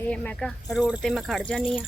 ਇੱਕ ਤੇ ਮੈਂ ਕਿਹਾ ਰੋਡ ਤੇ ਮੈਂ ਖੜ ਜਾਨੀ ਆ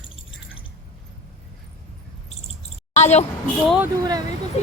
ਆ ਜਾਓ। ਬਹੁਤ ਦੂਰ ਹੈ ਵੀ ਤੁਸੀਂ।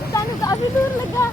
ਤੁਹਾਨੂੰ ਕਾਫੀ ਦੂਰ ਲੱਗਾ।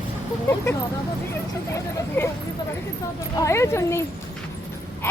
ਆਇਓ ਚੁੰਨੀ।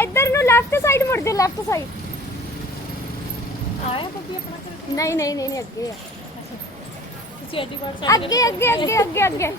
ਇੱਧਰ ਨੂੰ ਲੈਫਟ ਸਾਈਡ ਮੁੜ ਜਾ ਲੈਫਟ ਸਾਈਡ ਆਇਆ ਬੱਬੀ ਆਪਣਾ ਘਰ? ਨਹੀਂ ਨਹੀਂ ਨਹੀਂ ਨਹੀਂ, ਅੱਗੇ ਆ। ਤੁਸੀਂ ਐਡੀ ਵਾਰ ਸਾਡੇ ਅੱਗੇ ਅੱਗੇ ਅੱਗੇ ਅੱਗੇ ਅੱਗੇ।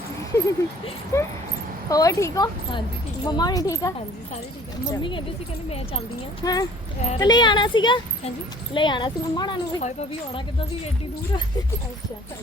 ਹੋਰ ਠੀਕ ਹੋ? ਹਾਂਜੀ ਠੀਕ ਮੰਮਾ ਹੋਣੀ ਠੀਕ ਆ? ਹਾਂਜੀ ਸਾਰੇ ਠੀਕ ਹੈ ਮੰਮੀ ਕਹਿੰਦੀ ਸੀ ਕਹਿੰਦੀ ਮੈਂ ਚੱਲਦੀ ਆ। ਹਾਂ। ਤੇ ਲੈ ਆਣਾ ਸੀਗਾ? ਹਾਂਜੀ। ਲੈ ਆਣਾ ਸੀ ਮੰਮਾ ਹੋਣਾ ਨੂੰ ਵੀ। ਹਾਏ ਭਾਬੀ ਆਉਣਾ ਕਿੱਦਾਂ ਸੀ ਐਡੀ ਦੂਰ? ਅੱਛਾ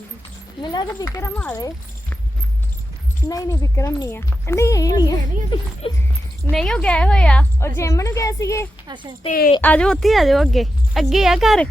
ਮਿਲਾ ਤਾਂ ਵਿਕਰਮ ਆਵੇ। ਨਹੀਂ ਨਹੀਂ ਵਿਕਰਮ ਨਹੀਂ ਆ। ਨਹੀਂ ਇਹ ਨਹੀਂ ਆ। ਨਹੀਂ ਉਹ ਗਏ ਹੋਏ ਆ। ਉਹ ਜਿਮ ਨੂੰ ਗਏ ਸੀਗੇ। ਅੱਛਾ। ਤੇ ਆ ਜਾਓ ਉੱਥੇ ਆ ਜਾਓ ਅੱਗੇ। ਅੱਗੇ ਆ ਘਰ।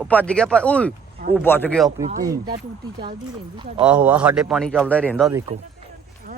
ਉਹ ਭੱਜ ਗਿਆ ਓਏ ਉਹ ਬਚ ਗਿਆ ਪ੍ਰੀਤੀ ਦਾ ਟੂਟੀ ਚੱਲਦੀ ਰਹਿੰਦੀ ਸਾਡੀ। ਆਹੋ ਆ ਸਾਡੇ ਪਾਣੀ ਚੱਲਦਾ ਹੀ ਰਹਿੰਦਾ ਦੇਖੋ। ਆ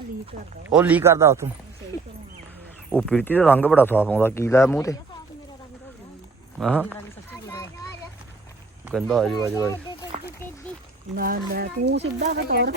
ਲੀਕ ਕਰਦਾ ਉਹ। ਲੀਕ ਕਰਦਾ ਉਥੋਂ ਉਹ ਪ੍ਰੀਤੀ ਦਾ ਰੰਗ ਬੜਾ ਸਾਫ਼ ਆਉਂਦਾ ਕੀ ਲਾਇਆ ਮੂੰਹ ਤੇ? ਹਾਂ ਕਹਿੰਦਾ ਆਜੋ ਆਜੋ ਆਜੋ। ਨਾ ਮੈਂ ਤੂੰ ਸਿੱਧਾ ਕਰ ਤੋੜ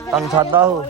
ਤੁਹਾਨੂੰ ਸਾਦਾ ਹੋ?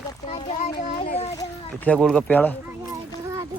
ਕਿੱਥੇ ਆ ਗੋਲ ਗੱਪੇ ਵਾਲਾ?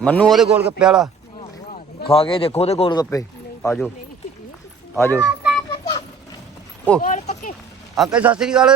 ਮੰਨੂ ਉਹਦੇ ਗੋਲ ਗੱਪੇ ਵਾਲਾ? ਖਾ ਕੇ ਦੇਖੋ ਉਹਦੇ ਗੋਲ ਗੱਪੇ। ਆਜੋ। ਆਜੋ। ਕੋਲ ਪੱਕੇ। ਅੰਕਲ ਸਤਿ ਸ੍ਰੀ ਅਕਾਲ।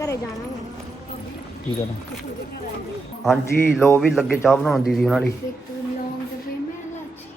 ਘਰੇ ਜਾਣਾ ਠੀਕ ਹੈ ਨਾ। ਹਾਂਜੀ ਲੋ ਵੀ ਲੱਗੇ ਚਾਹ ਬਣਾਉਣ ਦੀ ਦੀ ਉਹਨਾਂ ਲਈ।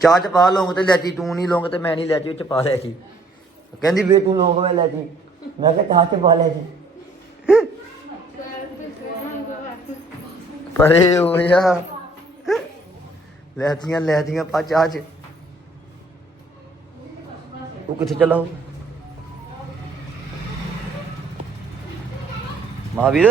ਚਾਹ ਚ ਪਾ ਲੌਂਗ ਤੇ ਲੈਚੀ ਤੂੰ ਨਹੀਂ ਲੌਂਗ ਤੇ ਮੈਂ ਨਹੀਂ ਲੈਚੀ ਵਿੱਚ ਪਾ ਲੈਚੀ ਕਹਿੰਦੀ ਵੇ ਤੂੰ ਲੌਂਗ ਮੈਂ ਲੈਚੀ ਮੈਂ ਕਿਹਾ ਚਾਹ ਚ ਪਾ ਲੈਚੀ ਪਰੇ ਹੋਇਆ ਲੈਚੀਆਂ ਲੈਚੀਆਂ ਪਾ ਚਾਹ ਚ। ਉਹ ਕਿੱਥੇ ਚੱਲਾ ਉਹ ਮਹਾਵੀਰ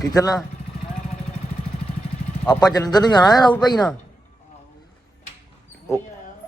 ਕੀ ਚੱਲਣਾ? ਆਪਾਂ ਜਲੰਧਰ ਨੂੰ ਜਾਣਾ ਹੈ ਰਾਹੁਲ ਭਾਈ ਨਾਲ?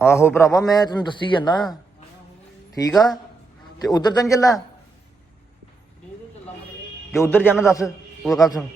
ਆਹੋ ਭਰਾਵਾ ਮੈਂ ਤੈਨੂੰ ਦੱਸੀ ਜਾਂਦਾ। ਠੀਕ ਆ? ਤੇ ਉਧਰ ਤਾਂ ਚੱਲਾ? ਜੇ ਉਧਰ ਜਾਣਾ ਦੱਸ ਉਹ ਗੱਲ ਸੁਣ।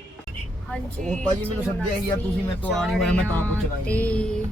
ਹਾਂਜੀ ਉਹ ਭਾਜੀ ਮੈਨੂੰ ਸੱਦਿਆ ਸੀ ਯਾਰ ਤੁਸੀਂ ਮੇਰੇ ਤੋਂ ਆ ਨਹੀਂ ਹੋਇਆ ਮੈਂ ਤਾਂ ਪੁੱਛਣਾ ਸੀ ਤੇ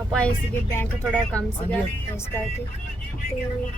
ਆਪਾਂ ਆਏ ਸੀਗੇ ਬੈਂਕ ਥੋੜਾ ਕੰਮ ਸੀਗਾ ਇਸ ਕਰਕੇ। ਤੇ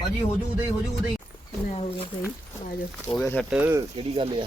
ਭਾਜੀ ਹੋ ਜੂ ਉਦੇ ਹੋ ਜੂ ਉਦੇ ਮੈਂ ਹੋ ਗਿਆ ਸਹੀ ਆ ਜਾ ਹੋ ਗਿਆ ਸੈੱਟ ਕਿਹੜੀ ਗੱਲ ਆ?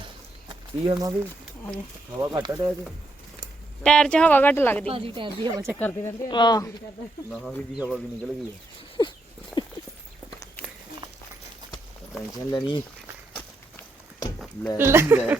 ਕੀ ਹੈ ਮਾਂ ਵੀ? ਆ ਜਾ ਹਵਾ ਘੱਟ ਹੈ ਤੇ ਟਾਇਰ 'ਚ ਹਵਾ ਘੱਟ ਲੱਗਦੀ। ਭਾਜੀ ਟਾਇਰ ਦੀ ਹਵਾ ਚੈੱਕ ਕਰਦੇ ਰਹਿੰਦੇ ਆ। ਨਾ ਵੀ ਦੀ ਹਵਾ ਵੀ ਨਿਕਲ ਗਈ ਹੈ ਟੈਨਸ਼ਨ ਲੈਣੀ। ਲੈ ਲੈ।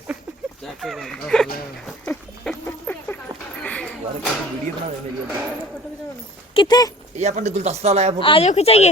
ਯਾਰ ਵੀਡੀਓ ਮੇਰੀ। ਕਿੱਥੇ? ਇਹ ਆਪਾਂ ਨੇ ਗੁਲਦਸਤਾ ਲਾਇਆ ਫੋਟੋ ਆ ਜਾਓ ਖਿਚਾਈਏ।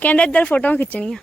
ਕਹਿੰਦੇ ਇੱਧਰ ਫੋਟੋਆਂ ਖਿੱਚਣੀਆਂ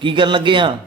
ਕੀ ਕਰਨ ਲੱਗੇ ਆ?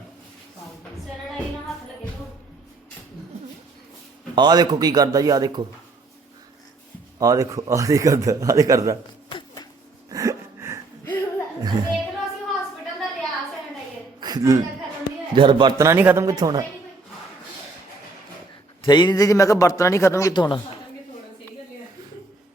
ਆ ਦੇਖੋ ਕੀ ਕਰਦਾ ਜੀ ਆ ਦੇਖੋ। ਆ ਦੇਖੋ ਆ ਦੇ ਕਰਦਾ ਆ ਦੇ ਕਰਦਾ। ਦੇਖ ਲਓ ਅਸੀਂ ਹਸਪੀਟਲ ਦਾ ਲਿਆ ਸੈਨੇਟਾਈਜ਼ਰ। ਯਾਰ ਬਰਤਨਾ ਨਹੀਂ ਖਤਮ ਕਿੱਥੋਂ ਹੋਣਾ? ਸਹੀ ਨਹੀਂ ਜੀ ਮੈਂ ਕਿਹਾ ਬਰਤਨਾ ਨਹੀਂ ਖਤਮ ਕਿੱਥੋਂ ਹੋਣਾ?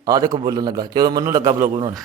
ਆ ਦੇਖੋ ਬੋਲਣ ਲੱਗਾ ਚਲੋ ਮੈਨੂੰ ਲੱਗਾ ਬਲੌਗ ਬਣਾਉਣ।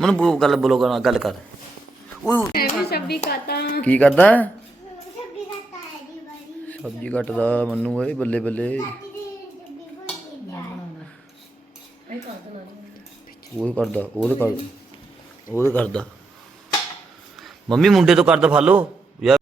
ਮੈਨੂੰ ਬੋ ਗੱਲ ਬਲੌਗ ਨਾਲ ਗੱਲ ਕਰ। ਓਏ ਐਵੇਂ ਸਭੀ ਕਾਤਾ ਕੀ ਕਰਦਾ ਸਬਜ਼ੀ ਕੱਟਦਾ ਮੰਨੂ ਓਏ ਬੱਲੇ ਬੱਲੇ। ਉਹ ਕਰਦਾ ਉਹਦੇ ਕਰਦਾ ਉਹਦੇ ਕਰਦਾ। ਮੰਮੀ ਮੁੰਡੇ ਤੋਂ ਕਰਦਾ ਫਾਲੋ। ਯਾਰ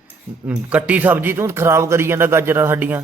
ਕੱਟੀ ਸਬਜ਼ੀ ਤੂੰ ਖਰਾਬ ਕਰੀ ਜਾਂਦਾ ਗਾਜਰਾਂ ਸਾਡੀਆਂ।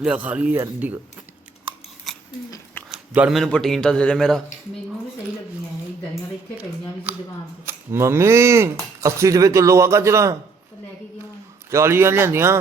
ਲਿਆ ਖਾ ਲਈ ਯਾਰ ਦੀ ਜੜ ਮੈਨੂੰ ਪ੍ਰੋਟੀਨ ਤਾਂ ਦੇ ਦੇ ਮੇਰਾ। ਮੈਨੂੰ ਵੀ ਸਹੀ ਲੱਗੀਆਂ ਇਹ ਦਰੀਆਂ ਦੇ ਇੱਥੇ ਪਈਆਂ ਵੀ ਸੀ ਦੁਕਾਨ ਤੇ। ਮੰਮੀ 80 ਰੁਪਏ ਕਿਲੋ ਆ ਗਾਜਰਾਂ। ਪਰ ਲੈ ਕੇ ਕਿਉਂ 40 ਆ ਲਿਆਂਦੀਆਂ।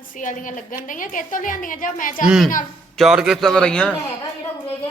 ਅਸੀਂ ਵਾਲੀਆਂ ਲੱਗਣ ਡਈਆਂ ਕਿੱਥੋਂ ਲਿਆਂਦੀਆਂ? ਜਾਂ ਮੈਂ ਚੱਲਦੀ ਨਾਲ। ਚਾਰ ਕਿਸ਼ਤਾਂ ਕਰਾਈਆਂ। ਹੈਗਾ ਜਿਹੜਾ ਉਰੇ ਜੇ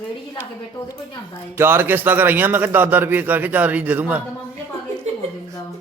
ਰੇੜੀ ਜੀ ਲਾ ਕੇ ਬੈਠੋ ਉਹਦੇ ਕੋਲ ਜਾਂਦਾ ਏ। ਚਾਰ ਕਿਸ਼ਤਾਂ ਕਰਾਈਆਂ ਮੈਂ ਕਿਹਾ 10 ਰੁਪਏ ਕਰਕੇ ਚਾਰ ਹੀ ਦੇ ਦੂੰਗਾ। ਪਾ ਕੇ ਤੇ ਹੋ ਦਿੰਦਾ ਵਾ।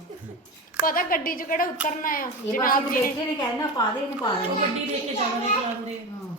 ਪਤਾ ਗੱਡੀ 'ਚ ਕਿਹੜਾ ਉਤਰਨਾ ਆ ਇਹ ਬਾਤ ਬੈਠੇ ਨੇ ਕਹਿਣਾ ਪਾ ਦੇ ਇਹਨੂੰ ਪਾ ਦੇ ਗੱਡੀ ਦੇਖ ਕੇ ਜਾਣਾ ਨਹੀਂ ਕਲਾਉਂਦੇ ਹਾਂ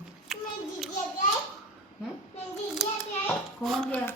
ਕੌਣ ਗਿਆ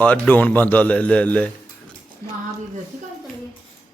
ਆ ਡੋਨ ਬੰਦਾ ਲੈ ਲੈ ਲੈ ਮਾਂ ਵੀ ਦੱਸੀ ਕਰ ਚਲ ਗਏ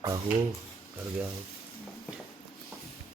ਆਹੋ ਕਰ ਗਿਆ ਉਹ।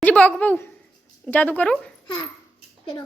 ਜੀ ਬੋਕ ਬੂ ਜਾਦੂ ਕਰੋ हाँ चलो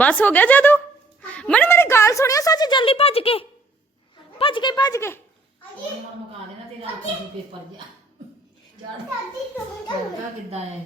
ਬਸ ਹੋ ਗਿਆ ਜਾਦੂ? ਮੈਨੂੰ ਮੇਰੀ ਗੱਲ ਸੁਣਿਓ ਸੱਚ, ਜਲਦੀ ਭੱਜ ਕੇ। ਭੱਜ ਕੇ ਭੱਜ ਕੇ। ਉਹਨੇ ਹੁਣ ਮੁਕਾ ਦੇਣਾ ਤੇਰਾ ਉੱਪਰ ਪੇਪਰ ਜਾ ਦਾਦੀ ਤੂੰ ਕਿੱਦਾਂ ਆਇਆ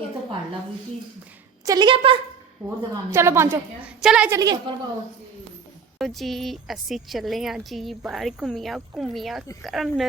ਇਹ ਤਾਂ ਪੜ ਲਾ ਵੀ ਚੱਲੀਏ ਆਪਾਂ? ਹੋਰ ਦਿਖਾਣੇ ਚਲੋ ਪਹੁੰਚੋ। ਚਲੋ ਚੱਲੀਏ। ਪੇਪਰ ਪਾਓ ਲਓ ਜੀ, ਅਸੀਂ ਚੱਲੇ ਆ ਜੀ ਬਾਹਰ ਘੁੰਮੀਆਂ ਘੁੰਮੀਆਂ ਕਰਨ।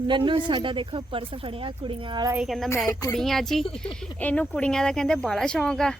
ਨੰਨੂ ਸਾਡਾ ਦੇਖੋ, ਪਰਸ ਫੜਿਆ ਕੁੜੀਆਂ ਵਾਲਾ। ਇਹ ਕਹਿੰਦਾ, ਮੈਂ ਕੁੜੀ ਆ ਜੀ। ਇਹਨੂੰ ਕੁੜੀਆਂ ਦਾ ਕਹਿੰਦੇ ਬਾਲਾ ਸ਼ੌਂਕ ਆ।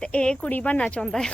ਤੇ ਇਹ ਕੁੜੀ ਬਣਨਾ ਚਾਹੁੰਦਾ ਹੈ।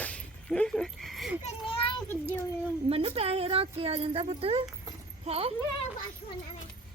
ਮੈਨੂੰ ਪੈਸੇ ਰੱਖ ਕੇ ਆ ਜਾਂਦਾ ਪੁੱਤ। ਹੈ?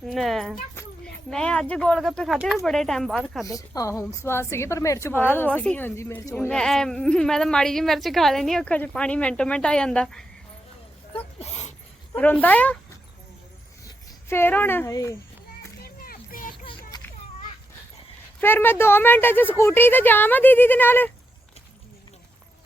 ਮੈਂ ਮੈਂ ਅੱਜ ਗੋਲ ਗੱਪੇ ਖਾਦੇ ਵੀ ਬੜੇ ਟਾਈਮ ਬਾਅਦ ਖਾਦੇ ਆਹੋ ਸਵਾਦ ਸੀਗੇ ਪਰ ਮਿਰਚ ਬਹੁਤ ਸੀ। ਹਾਂਜੀ ਮਿਰਚ ਮੈਂ ਮੈਂ ਤਾਂ ਮਾੜੀ ਜੀ ਮਿਰਚ ਖਾ ਲੈਣੀ ਅੱਖਾਂ 'ਚ ਪਾਣੀ ਮਿੰਟੋ ਮਿੰਟ ਆ ਜਾਂਦਾ। ਰੋਂਦਾ ਆ? ਫੇਰ ਹੁਣ? ਫਿਰ ਮੈਂ 2 ਮਿੰਟਾਂ 'ਚ ਸਕੂਟਰੀ ਤੇ ਜਾਵਾਂ ਦੀਦੀ ਦੇ ਨਾਲ?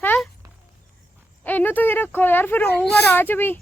ਹੈ? ਇਹਨੂੰ ਤੁਸੀਂ ਰੱਖੋ ਯਾਰ ਫਿਰ ਰੋਊਗਾ ਰਾਹ 'ਚ ਵੀ।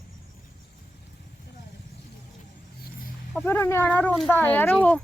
ਆ ਫਿਰ ਉਹ ਨਿਆਣਾ ਰੋਂਦਾ ਆ ਯਾਰ ਉਹ।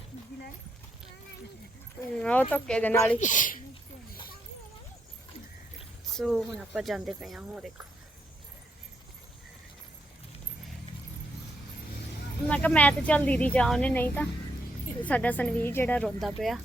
ਹਮ, ਉਹ ਧੱਕੇ ਦੇ ਨਾਲ ਹੀ। ਸੋ ਹੁਣ ਆਪਾਂ ਜਾਂਦੇ ਪਏ ਆ ਹੋ ਦੇਖੋ। ਮੈਂ ਕਿਹਾ ਮੈਂ ਤੇ ਚੱਲ ਦੀਦੀ ਜਾ ਉਹਨੇ ਨਹੀਂ ਤਾਂ। ਸਾਡਾ ਸਨਵੀਰ ਜਿਹੜਾ ਰੋਂਦਾ ਪਿਆ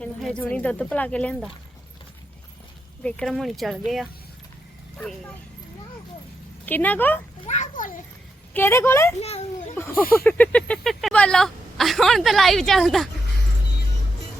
ਇਹਨੂੰ ਹੇ ਥੋੜੀ ਦੁੱਧ ਪਿਲਾ ਕੇ ਲਿਆਂਦਾ। ਵਿਕਰਮ ਹੁਣੀ ਚਲ ਗਏ ਆ। ਤੇ ਕਿੰਨਾ ਕੋ? ਕਿਹਦੇ ਕੋਲੇ? ਬੋਲੋ। ਹੁਣ ਤਾਂ ਲਾਈਵ ਚੱਲਦਾ।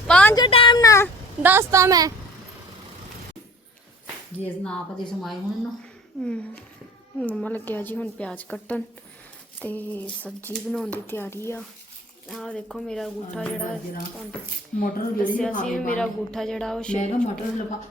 ਪੰਜ ਟਾਈਮ ਨਾ ਦੱਸਤਾ ਮੈਂ। ਜੇ ਨਾ ਪਤੀ ਸਮਾਈ ਹੁਣ ਨਾ। ਮੰਮਾ ਲੱਗਿਆ ਜੀ ਹੁਣ ਪਿਆਜ਼ ਕੱਟਣ ਤੇ ਸਬਜ਼ੀ ਬਣਾਉਣ ਦੀ ਤਿਆਰੀ ਆ। ਆਹ ਦੇਖੋ ਮੇਰਾ ਗੂਠਾ ਜਿਹੜਾ ਮੋਟਰ ਜਿਹੜੀ ਸੀ ਮੇਰਾ ਗੂਠਾ ਜਿਹੜਾ ਉਹ ਸ਼ੇਰ ਮਟਰ ਲਫਾ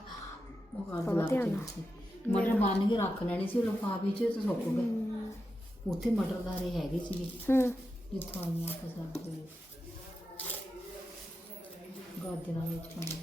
ਉਹ ਕਰ ਬਾਬਾ ਧਿਆਨ ਨਾਲ। ਮਟਰ ਬੰਨ ਕੇ ਰੱਖ ਲੈਣੀ ਸੀ ਲਫਾਫੇ 'ਚ ਤੇ ਸੁੱਕ ਗਏ। ਉੱਥੇ ਮਟਰ ਦਾਰੇ ਹੈਗੇ ਸੀਗੇ। ਹੂੰ। ਜਿੱਥੋਂ ਆਈਆਂ ਪਸੰਦ ਦੇ। ਗਾਜਰਾਂ ਵਿੱਚ ਪਾਣੀ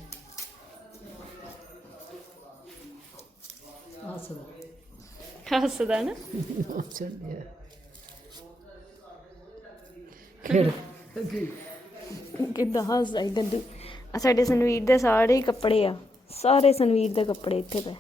ਆਸਰਾ ਹੱਸਦਾ ਨਾ। ਕਿੱਦਾਂ ਹੱਸਦਾ ਇਦਾਂ ਦੀ? ਆ ਸਾਡੇ ਸਨਵੀਰ ਦੇ ਸਾਰੇ ਹੀ ਕੱਪੜੇ ਆ। ਸਾਰੇ ਸਨਵੀਰ ਦੇ ਕੱਪੜੇ ਇੱਥੇ ਪਏ।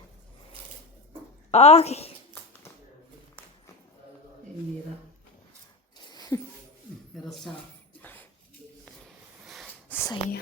ਆ ਕੀ? ਇਹ ਮੇਰਾ। ਰੱਸਾ ਸਹੀ।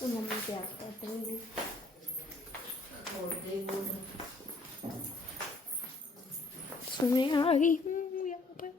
ਤੇ ਮੰਮੀ ਹੈ ਸੁਣੇ ਆ ਗਈ? ਹੂੰ ਯਾਰ ਪਰ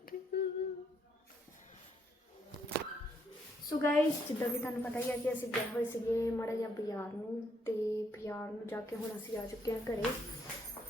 ਸੋ ਗਾਇਸ ਜਿੱਦਾਂ ਕਿ ਤੁਹਾਨੂੰ ਪਤਾ ਹੀ ਹੈ ਕਿ ਅਸੀਂ ਗਏ ਹੋਏ ਸੀਗੇ ਮਾੜਾ ਜਿਹਾ ਬਾਜ਼ਾਰ ਨੂੰ ਤੇ ਬਾਜ਼ਾਰ ਨੂੰ ਜਾ ਕੇ ਹੁਣ ਅਸੀਂ ਆ ਚੁੱਕੇ ਹਾਂ ਘਰੇ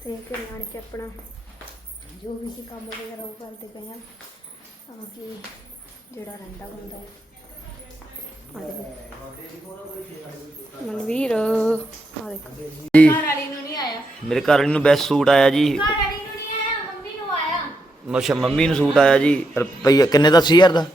ਤੇ ਘਰੇ ਆਣ ਕੇ ਆਪਣਾ ਜੋ ਵੀ ਸੀ ਕੰਮ ਵਗੈਰਾ ਉਹ ਕਰਦੇ ਪਏ ਹਾਂ। ਤਾਂ ਕਿ ਜਿਹੜਾ ਰਹਿੰਦਾ ਹੁੰਦਾ ਹੈ। ਆ ਦੇਖੋ। ਮਨਵੀਰ ਆ ਦੇਖੋ। ਜੀ। ਘਰ ਵਾਲੀ ਨੂੰ ਨਹੀਂ ਆਇਆ। ਮੇਰੇ ਘਰ ਵਾਲੀ ਨੂੰ ਬੈਸਟ ਸੂਟ ਆਇਆ ਜੀ। ਘਰ ਵਾਲੀ ਨੂੰ ਨਹੀਂ ਆਇਆ ਮੰਮੀ ਨੂੰ ਆਇਆ। ਮਸ਼ਾ ਮੰਮੀ ਨੂੰ ਸੂਟ ਆਇਆ ਜੀ। ਰੁਪਈਆ ਕਿੰਨੇ ਦਾ? 80000 ਦਾ?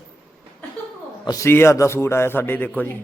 80000 ਦਾ ਸੂਟ ਆਇਆ ਸਾਡੇ, ਦੇਖੋ ਜੀ।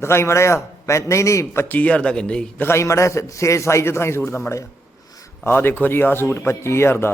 ਦਿਖਾਈ ਮੜਾ ਆ ਨਹੀਂ ਨਹੀਂ 25000 ਦਾ ਕਹਿੰਦੇ ਜੀ। ਦਿਖਾਈ ਮੜਾ ਸੇ ਸਾਈਜ਼ ਦਿਖਾਈ ਸੂਟ ਦਾ ਮੜਾ ਆ ਆਹ ਦੇਖੋ ਜੀ, ਆਹ ਸੂਟ 25000 ਦਾ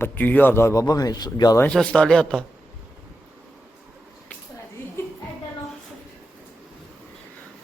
25000 ਦਾ ਬਾਬਾ, ਮੈਂ ਜ਼ਿਆਦਾ ਨਹੀਂ ਸਸਤਾ ਲਿਆ ਤਾ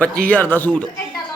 ਪੱਚੀ ਹਜ਼ਾਰ ਦਾ ਸੂਟ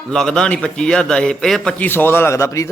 ਲੱਗਦਾ ਨਹੀਂ 25000 ਦਾ ਇਹ ਇਹ 2500 ਦਾ ਲੱਗਦਾ ਪ੍ਰੀਤ।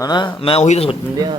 ਹਨਾ, ਮੈਂ ਉਹੀ ਤਾਂ ਸੋਚਣ ਦਿਆ।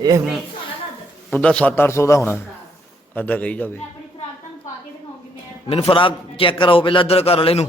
ਇਹ ਹੁਣ ਉਹਦਾ 7-800 ਦਾ ਹੋਣਾ। ਅੱਧਾ ਕਹੀ ਜਾਵੇ। ਆਪਣੀ ਫਰਾਕ ਤੁਹਾਨੂੰ ਪਾ ਕੇ ਦਿਖਾਉਂਗੀ ਮੈਂ ਮੈਨੂੰ ਫਰਾਕ ਚੈੱਕ ਕਰਾਓ ਪਹਿਲਾਂ ਇੱਧਰ ਘਰ ਵਾਲੇ ਨੂੰ।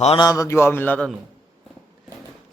ਹਾਂ ਨਾ ਦਾ ਜਵਾਬ ਮਿਲਣਾ ਤੁਹਾਨੂੰ।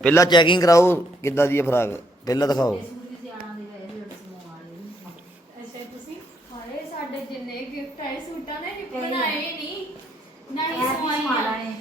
ਪਹਿਲਾਂ ਚੈਕਿੰਗ ਕਰਾਓ ਕਿੱਦਾਂ ਦੀ ਹੈ ਫਰਾਕ। ਪਹਿਲਾਂ ਦਿਖਾਓ। ਅੱਛਾ ਤੁਸੀਂ? ਹਾਏ ਸਾਡੇ ਜਿੰਨੇ ਗਿਫਟ ਆਏ ਸੂਟਾਂ ਦੇ ਵੀ ਬਣਾਏ ਨਹੀਂ। ਨਹੀਂ। ਸਵਾਈਆਂ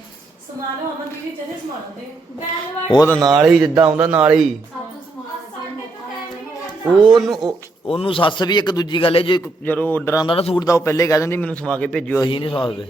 ਸਮਾਨ ਉਹ ਅਮਨ ਦੀਦੀ ਚਲੇ ਸਮਾਨ ਦੇ ਬੈਲ ਵਾਟ ਉਹ ਤਾਂ ਨਾਲ ਹੀ ਜਿੱਦਾਂ ਆਉਂਦਾ ਨਾਲ ਹੀ ਸਾਡੇ ਤੋਂ ਟਾਈਮ ਹੀ ਨਹੀਂ ਉਹਨੂੰ ਉਹ- ਉਹਨੂੰ ਸੱਸ ਵੀ ਇੱਕ ਦੂਜੀ ਗੱਲ ਹੈ ਜੇ ਜਦੋਂ ਆਰਡਰ ਆਉਂਦਾ ਨਾ ਸੂਟ ਦਾ ਉਹ ਪਹਿਲੇ ਕਹਿ ਦਿੰਦੀ ਮੈਨੂੰ ਸਮਾ ਕੇ ਭੇਜਿਓ ਅਸੀਂ ਨਹੀਂ ਸਮਾ ਸਕਦੇ।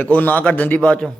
ਇੱਕ ਉਹ ਨਾ ਕਰ ਦਿੰਦੀ ਬਾਅਦ ਚੋਂ।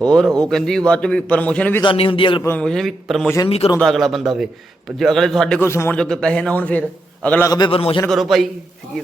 ਹੋਰ ਉਹ ਕਹਿੰਦੀ ਬਾਅਦ ਚ ਵੀ ਪ੍ਰਮੋਸ਼ਨ ਵੀ ਕਰਨੀ ਹੁੰਦੀ ਹੈ ਅਗਰ ਪ੍ਰਮੋਸ਼ਨ ਵੀ ਪ੍ਰਮੋਸ਼ਨ ਵੀ ਕਰਾਉਂਦਾ ਅਗਲਾ ਬੰਦਾ ਫੇ ਜੇ ਅਗਲੇ ਸਾਡੇ ਕੋਲ ਸਮਾਉਣ ਜੋਗੇ ਪੈਸੇ ਨਾ ਹੋਣ ਫਿਰ। ਅਗਲਾ ਕਹੇ ਪ੍ਰਮੋਸ਼ਨ ਕਰੋ ਭਾਈ। ਮੈਨੂੰ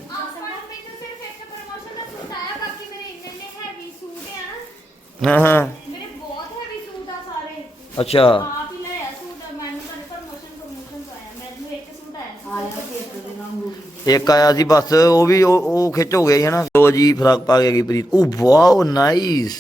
ਸਿਰਫ ਇੱਕ ਪ੍ਰਮੋਸ਼ਨ ਦਾ ਸੂਟ ਆਇਆ ਬਾਕੀ ਮੇਰੇ ਇੰਨੇ ਇੰਨੇ ਹੈਵੀ ਸੂਟ ਆ। ਹਾਂ ਹਾਂ। ਮੇਰੇ ਬਹੁਤ ਹੈਵੀ ਸੂਟ ਆ ਸਾਰੇ। ਅੱਛਾ। ਹੀ ਲਿਆ ਸੂਟ ਮੈਨੂੰ ਤਾਂ ਪ੍ਰਮੋਸ਼ਨ ਪ੍ਰਮੋਸ਼ਨ ਤੋਂ ਆਇਆ ਮੈਨੂੰ ਇੱਕ ਸੂਟ ਆਇਆ ਸੀ ਆਇਆ ਸੀ ਇੱਕ ਆਇਆ ਸੀ ਬਸ ਉਹ ਵੀ ਉਹ ਉਹ ਖਿੱਚ ਹੋ ਗਿਆ ਸੀ ਹਨਾ। ਲੋ ਜੀ ਫਰਾਕ ਪਾ ਕੇ ਗਈ ਪ੍ਰੀਤ। ਉਹ ਵਾਓ ਨਾਈਸ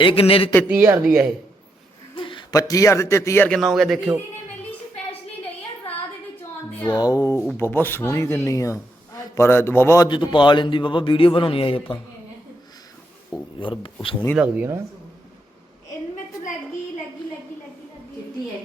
ਇਹ ਕਿੰਨੇ ਦੀ? 33000 ਦੀ ਹੈ ਇਹ। 25000 ਦੀ 33000 ਕਿੰਨਾ ਹੋ ਗਿਆ ਦੇਖਿਓ। ਵਾਓ ਉਹ ਬਾਬਾ ਸੋਹਣੀ ਕਿੰਨੀ ਆ। ਪਰ ਬਾਬਾ ਅੱਜ ਤੂੰ ਪਾ ਲੈਂਦੀ ਬਾਬਾ ਵੀਡੀਓ ਬਣਾਉਣੀ ਆਈ ਆਪਾਂ। ਉਹ ਯਾਰ ਉਹ ਸੋਹਣੀ ਲੱਗਦੀ ਹੈ ਨਾ। ਇਨਮੇ ਤਾਂ ਲੱਗੀ ਲੱਗੀ ਲੱਗੀ ਲੱਗੀ ਲੱਗੀ। ਚਿੱਟੀ ਹੈ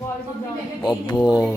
ਬਾਬਾ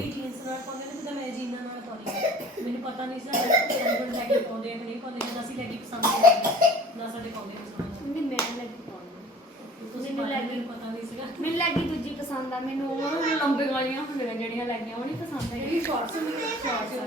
ਜੀਨਸ ਨਾਲ ਪਾਉਂਦੇ ਨੇ ਜਿੱਦਾਂ ਮੈਂ ਜੀਨਾਂ ਨਾਲ ਪਾਉਂਦੀ ਹਾਂ। ਮੈਨੂੰ ਪਤਾ ਨਹੀਂ ਸੀ ਹਸਬੰਡ ਲੈ ਕੇ ਪਾਉਂਦੇ ਆ ਕਿ ਨਹੀਂ ਪਾਉਂਦੇ ਜਿੱਦਾਂ ਅਸੀਂ ਲੈ ਕੇ ਪਸੰਦ ਕਰਦੇ ਨਾ ਸਾਡੇ ਪਾਉਂਦੇ ਪਸੰਦ ਨਹੀਂ ਮੈਂ ਲੱਗੀ ਪਾਉਣੀ ਤੁਸੀਂ ਮੈਨੂੰ ਲੱਗੀ। ਪਤਾ ਨਹੀਂ ਸੀਗਾ। ਮੈਨੂੰ ਲੱਗੀ ਦੂਜੀ ਪਸੰਦ ਆ ਮੈਨੂੰ ਉਹ ਲੰਬੇ ਵਾਲੀਆਂ ਹੁੰਦੀਆਂ ਜਿਹੜੀਆਂ ਲੱਗੀਆਂ ਉਹ ਨਹੀਂ ਪਸੰਦ ਹੈਗੀ ਸ਼ਾਰਟਸ ਮੈਨੂੰ ਸ਼ਾਰਟਸ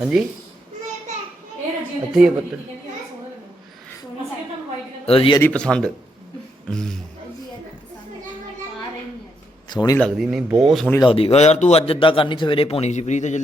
ਹਾਂਜੀ? ਇਹ ਰਜੀ ਇੱਥੇ ਹੀ ਆ ਆ ਲੱਗਦਾ। ਰਜੀਆ ਦੀ ਪਸੰਦ। ਆ ਸੋਹਣੀ ਲੱਗਦੀ ਨਹੀਂ ਬਹੁਤ ਸੋਹਣੀ ਲੱਗਦੀ। ਯਾਰ ਤੂੰ ਅੱਜ ਇਦਾਂ ਕਰਨੀ ਸਵੇਰੇ ਪਾਉਣੀ ਸੀ ਪ੍ਰੀਤ ਜੇ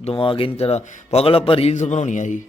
ਦਿਮਾਗ ਹੀ ਨਹੀਂ ਤੇਰਾ। ਪਾਗਲ ਆਪਾਂ ਰੀਲਸ ਬਣਾਉਣੀਆਂ ਸੀ।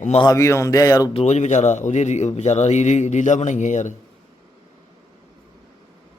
ਉਹ ਮਹਾਵੀਰ ਆਉਂਦੇ ਆ ਯਾਰ ਉਹ ਰੋਜ਼ ਵਿਚਾਰਾ ਉਹਦੀ ਰੀ- ਵਿਚਾਰਾ ਰੀ- ਰੀ- ਰੀਲਾਂ ਬਣਾਈਆਂ ਯਾਰ।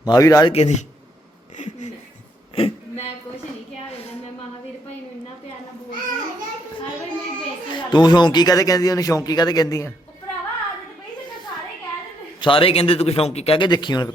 ਮਹਾਵੀਰ ਆਜ ਕਹਿੰਦੀ? ਮੈਂ ਕੁਛ ਨਹੀਂ ਕਿਹਾ ਹੋਵੇਗਾ ਮੈਂ ਮਹਾਵੀਰ ਭਾਈ ਨੂੰ ਇੰਨਾ ਪਿਆਰ ਨਾਲ ਬੋਲਦੀ ਹਾਂ ਹਰ ਵਾਰ ਮੇਰੀ ਬੇਇੱਜ਼ਤੀ ਕਰ ਤੂੰ ਸ਼ੌਂਕੀ ਕਦੇ ਕਹਿੰਦੀ ਉਹਨੇ ਸ਼ੌਂਕੀ ਕਦੇ ਕਹਿੰਦੀ ਆ ਉਹ ਭਰਾਵਾ ਆਦਤ ਪਈ ਤੇ ਮੈਂ ਸਾਰੇ ਕਹਿ ਦਿੰਦੇ। ਸਾਰੇ ਕਹਿੰਦੇ ਤੂੰ ਸ਼ੌਂਕੀ ਕਹਿ ਕੇ ਦੇਖੀ ਹੁਣ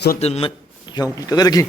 ਸੋ ਤੈਨੂੰ ਮੈਂ ਸ਼ੌਂਕੀ ਕਹਿ ਕੇ ਦੇਖੀ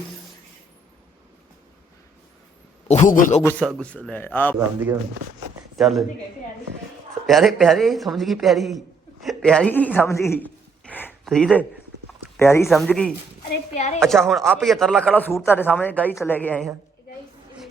ਉਹ ਗੁੱਸਾ ਉਹ ਗੁੱਸਾ ਗੁੱਸਾ ਲੈ ਆ ਸਮਝ ਗਿਆ। ਚੱਲ। ਪਿਆਰੇ ਪਿਆਰੇ ਸਮਝ ਗਈ ਪਿਆਰੀ। ਪਿਆਰੀ ਸਮਝ ਗਈ। ਸਹੀ ਤੇ ਪਿਆਰੀ ਸਮਝ ਗਈ। ਅਰੇ ਪਿਆਰੇ। ਅੱਛਾ ਹੁਣ ਆ 75 ਲੱਖ ਵਾਲਾ ਸੂਟ ਤੁਹਾਡੇ ਸਾਹਮਣੇ ਗਾਈਸ ਲੈ ਕੇ ਆਏ ਆ।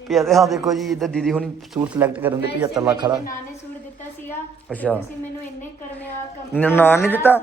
ਪਿਆਰੇ ਹਾਂ ਦੇਖੋ ਜੀ ਇੱਧਰ ਦੀਦੀ ਹੁਣੀ ਸੂਟ ਸਿਲੈਕਟ ਕਰਨ ਦੇ 75 ਲੱਖ ਵਾਲਾ। ਨਾਂ ਨੇ ਸੂਟ ਦਿੱਤਾ ਸੀਗਾ ਅੱਛਾ। ਤੁਸੀਂ ਮੈਨੂੰ ਇੰਨੇ ਕਰਮਿਆ ਕੰਮ ਨ- ਨਾਂ ਨਹੀਂ ਦਿੱਤਾ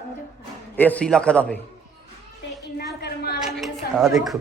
ਇਹ 80 ਲੱਖ ਦਾ ਫੇ। ਤੇ ਇੰਨਾ ਕਰਮ ਮੈਨੂੰ ਸਮਝੋ। ਆ ਦੇਖੋ।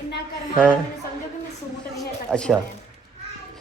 ਇੰਨਾ ਕਰਮ ਮੈਨੂੰ ਸਮਝੋ ਕਿ ਮੈਂ ਸੂਟ ਨਹੀਂ ਹੈ ਤੱਕ ਅੱਛਾ।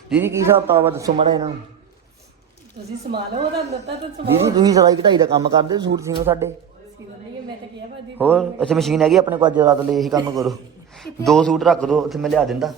ਦੀਦੀ ਕੀ ਹਿਸਾਬ ਤਾਵਾ ਦੱਸੋ ਮੜਾ ਇਹਨਾਂ ਨੂੰ। ਤੁਸੀਂ ਸੰਭਾਲੋ ਉਹਦਾ ਦਿੱਤਾ ਤਾਂ ਦੀਦੀ ਤੁਸੀਂ ਸਲਾਈ ਕਢਾਈ ਦਾ ਕੰਮ ਕਰਦੇ ਹੋ, ਸੂਟ ਸੀਓ ਸਾਡੇ? ਸੰਭਾਲੀ ਮੈਂ ਤਾਂ ਕਿਹਾ ਭਾਜੀ ਹੋਰ ਅੱਛਾ ਮਸ਼ੀਨ ਹੈਗੀ ਆਪਣੇ ਕੋਲ ਅੱਜ ਰਾਤ ਲਈ ਇਹੀ ਕੰਮ ਕਰੋ। ਦੋ ਸੂਟ ਰੱਖ ਦੋ ਉੱਥੇ ਮੈਂ ਲਿਆ ਦਿੰਦਾ।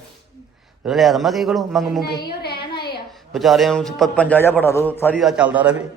ਲਿਆ ਦਮਾ ਕਿਸੇ ਕੋਲੋਂ ਮੰਗ ਮੁੰਗ ਕੇ? ਨਹੀਂ ਉਹ ਰਹਿਣ ਆਏ ਆ। ਵਿਚਾਰਿਆਂ ਨੂੰ ਪ- ਪੰਜਾ ਜਿਹਾ ਫੜਾ ਦੋ ਸਾਰੀ ਰਾਤ ਚੱਲਦਾ ਰਹੇ।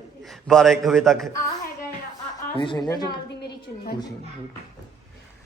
12 1 ਵਜੇ ਤੱਕ। ਆ ਹੈਗਾ ਆ ਆ ਤੁਸੀਂ ਸੂਟ ਸੁਣ ਲਿਆ ਨਾਲ ਦੀ ਮੇਰੀ ਚੁੰਨੀ।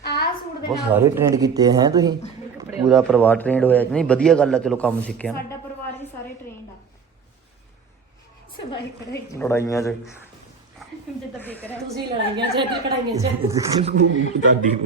ਆ ਸੂਟ ਦੇ ਉਹ ਨਾਲ ਸਾਰੇ ਟ੍ਰੇਨਡ ਕੀਤੇ ਹੈ ਤੁਸੀਂ? ਪੂਰਾ ਪਰਿਵਾਰ ਟ੍ਰੇਨਡ ਹੋਇਆ ਨਹੀਂ? ਵਧੀਆ ਗੱਲ ਆ ਚਲੋ ਕੰਮ ਸਿੱਖਿਆ। ਸਾਡਾ ਪਰਿਵਾਰ ਵੀ ਸਾਰੇ ਟ੍ਰੇਨਡ ਆ। ਸਬਾਈ ਕਰਾਈ ਲੜਾਈਆਂ 'ਚ। ਜਿੱਦਾਂ ਬੇਕਰ ਹੈ ਤੁਸੀਂ ਲੜਾਈਆਂ ਚ ਇੱਧਰ ਕਢਾਈਆਂ ਚ। ਤੁਹਾਡੀ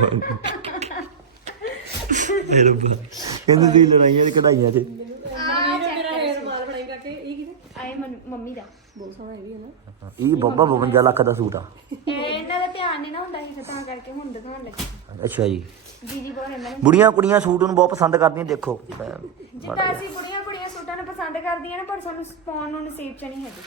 ਕਹਿੰਦੇ ਤੁਸੀਂ ਲੜਾਈਆਂ ਤੇ ਕਢਾਈਆਂ 'ਚ। ਮੇਰਾ ਹੇਅਰ ਮਾਰ ਬਣਾਈ ਕਰਕੇ ਇਹ ਕਿਹਦੇ ਆਏ ਮੰਮੀ ਦਾ। ਬਹੁਤ ਸੋਹਣਾ ਇਹ ਵੀ ਹੈ ਨਾ। ਇਹ ਬੱਬਾ 52 ਲੱਖ ਦਾ ਸੂਟ ਆ। ਇਹ ਇਹਨਾਂ ਦਾ ਧਿਆਨ ਨਹੀਂ ਨਾ ਹੁੰਦਾ ਸੀ ਤਾਂ ਕਰਕੇ ਹੁਣ ਦਿਖਾਉਣ ਲੱਗੀ। ਅੱਛਾ ਜੀ। ਦੀਦੀ ਬਹੁਤ ਇਹਨਾਂ ਨੂੰ ਬੁੜੀਆਂ ਕੁੜੀਆਂ ਸੂਟ ਨੂੰ ਬਹੁਤ ਪਸੰਦ ਕਰਦੀਆਂ ਦੇਖੋ। ਜਿੱਦਾਂ ਅਸੀਂ ਕੁੜੀਆਂ ਕੁੜੀਆਂ ਸੂਟਾਂ ਨੂੰ ਪਸੰਦ ਕਰਦੀਆਂ ਨੇ ਪਰ ਸਾਨੂੰ ਪਾਉਣ ਨੂੰ ਨਸੀਬ ਚ ਨਹੀਂ ਹੈਗੇ।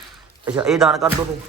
ਅੱਛਾ ਇਹ ਦਾਨ ਕਰ ਦੋ ਫੇ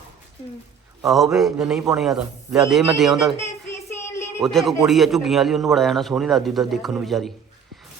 ਆਹੋ ਵੇ ਜੇ ਨਹੀਂ ਪਾਉਣੇ ਆ ਤਾਂ। ਲਿਆ ਦੇ ਮੈਂ ਦੇ ਆਉਂਦਾ। ਸੀਨ ਲਈ ਉੱਥੇ ਕੋ ਕੁੜੀ ਆ ਝੁੱਗੀਆਂ ਵਾਲੀ ਉਹਨੂੰ ਬੜਾ ਜਾਣਾ ਸੋਹਣੀ ਲੱਗਦੀ ਉਹਦਾ ਦੇਖਣ ਨੂੰ ਵਿਚਾਰੀ।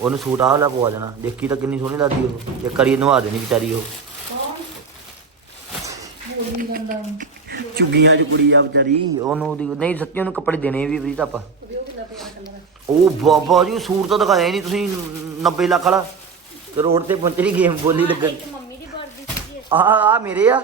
ਉਹਨੂੰ ਸੂਟ ਆਹ ਵਾਲਾ ਪਵਾ ਦੇਣਾ ਦੇਖੀ ਤਾਂ ਕਿੰਨੀ ਸੋਹਣੀ ਲੱਗਦੀ ਉਹ। ਇੱਕ ਵਾਰੀ ਨਵਾ ਦੇਣੀ ਵਿਚਾਰੀ ਉਹ। ਝੁੱਗੀਆਂ ਚ ਕੁੜੀ ਆ ਵਿਚਾਰੀ ਉਹਨੂੰ ਉਹਦੀ ਨਹੀਂ ਸੱਚੀ ਉਹਨੂੰ ਕੱਪੜੇ ਦੇਣੇ ਵੀ ਵੀ ਤਾਂ ਆਪਾਂ। ਉਹ ਬਾਬਾ ਜੀ ਸੂਟ ਤਾਂ ਦਿਖਾਇਆ ਹੀ ਨਹੀਂ ਤੁਸੀਂ 90 ਲੱਖ ਵਾਲਾ। ਕਰੋੜ ਤੇ ਪਹੁੰਚਣੀ ਗੇਮ ਬੋਲੀ ਲੱਗਣ। ਇੱਕ ਮੰਮੀ ਦੀ ਵਰਦੀ ਸੀਗੀ ਆ ਆ ਮੇਰੇ ਆ।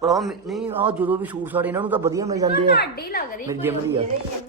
ਪਰ ਆਹ ਮੇ- ਨਹੀਂ ਆ ਜਦੋਂ ਵੀ ਸੂਟ ਸਾੜੇ ਇਹਨਾਂ ਨੂੰ ਤਾਂ ਵਧੀਆ ਮਿਲ ਜਾਂਦੇ ਆ। ਤੁਹਾਡੀ ਹੀ ਲੱਗ ਰਹੀ ਮੇਰੀ ਜਿਮ ਦੀ ਆ।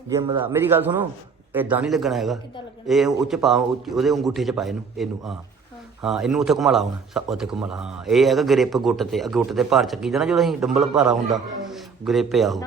ਜਿਮ ਦਾ। ਮੇਰੀ ਗੱਲ ਸੁਣੋ ਏਦਾਂ ਨਹੀਂ ਲੱਗਣਾ ਹੈਗਾ। ਇਹ ਉਹ ਚ ਪਾ ਉਹ 'ਚ- ਉਹਦੇ ਅੰਗੂਠੇ ਚ ਪਾ ਇਹਨੂੰ ਇਹਨੂੰ ਹਾਂ। ਹਾਂ ਇਹਨੂੰ ਉੱਥੇ ਘੁਮਾ ਲਾ ਹੁਣ ਸ- ਉੱਥੇ ਘੁਮਾ ਲਾ ਹਾਂ। ਇਹ ਹੈਗਾ ਗ੍ਰਿਪ ਗੁੱਟ ਤੇ ਗੁੱਟ ਤੇ ਭਾਰ ਚੱਕੀ ਦਾ ਨਾ ਜਦੋਂ ਅਸੀਂ ਡੰਬਲ ਭਾਰਾ ਹੁੰਦਾ ਗ੍ਰਿਪ ਆ ਉਹ।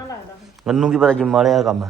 ਮੈਨੂੰ ਕੀ ਪਤਾ ਜਿਮ ਵਾਲਿਆ ਕੰਮ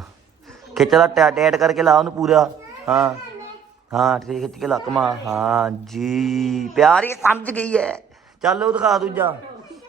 ਖਿੱਚ ਲਾ ਟੈ- ਟੈਟ ਕਰਕੇ ਲਾ ਉਹਨੂੰ ਪੂਰਾ ਹਾਂ। ਹਾਂ ਠੀਕ ਖਿੱਚ ਕੇ ਲਾ ਕਮਾ ਹਾਂ ਜੀ ਪਿਆਰੀ ਸਮਝ ਗਈ ਹੈ ਚੱਲ ਉਹ ਦਿਖਾ ਦੂਜਾ।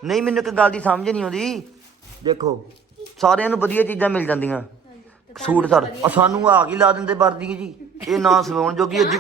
ਨਹੀਂ ਮੈਨੂੰ ਇੱਕ ਗੱਲ ਦੀ ਸਮਝ ਨਹੀਂ ਆਉਂਦੀ। ਦੇਖੋ ਸਾਰਿਆਂ ਨੂੰ ਵਧੀਆ ਚੀਜ਼ਾਂ ਮਿਲ ਜਾਂਦੀਆਂ। ਸੂਟ ਸਰ ਸਾਨੂੰ ਆ ਕੀ ਲਾ ਦਿੰਦੇ ਵਰਦੀ ਜੀ। ਇਹ ਨਾ ਸਵਾਉਣ ਜੋਗੀ ਅੱਧੀ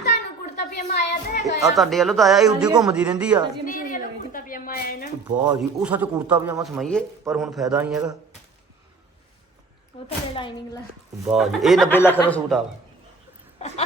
ਆ ਤੁਹਾਡੇ ਵੱਲੋਂ ਤਾਂ ਆਇਆ ਇਹ ਉੱਦੀ ਘੁੰਮਦੀ ਰਹਿੰਦੀ ਆ। ਮੇਰੇ ਵੱਲੋਂ ਕੁੜਤਾ ਪਜਾਮਾ ਆਇਆ ਇਹਨਾਂ ਨੂੰ। ਵਾਹ ਜੀ ਉਹ ਸੱਚ ਕੁੜਤਾ ਪਜਾਮਾ ਸਮਾਈਏ ਪਰ ਹੁਣ ਫਾਇਦਾ ਨਹੀਂ ਹੈਗਾ। ਉਹ ਥੱਲੇ ਲਾਈਨਿੰਗ ਲਾ। ਵਾਹ ਜੀ ਇਹ 90 ਲੱਖ ਦਾ ਸੂਟ ਆ।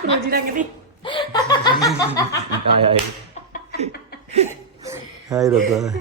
ਰੋਜੀ ਰੰਗ ਦੀ। ਹਾਏ ਹਾਏ ਹਾਏ ਰੱਬਾ।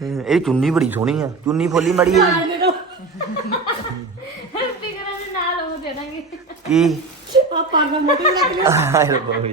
ਇਹ ਚੁੰਨੀ ਬੜੀ ਸੋਹਣੀ ਆ ਚੁੰਨੀ ਫੁੱਲੀ ਮੜੀ ਨਾਲ ਉਹ ਦੇ ਦਾਂਗੇ। ਕੀ? ਆ ਪਾਗਲ ਮੋਟੀ ਰੱਖ ਲਿਓ। ਹਾਏ ਰੱਬਾ ਜੀ।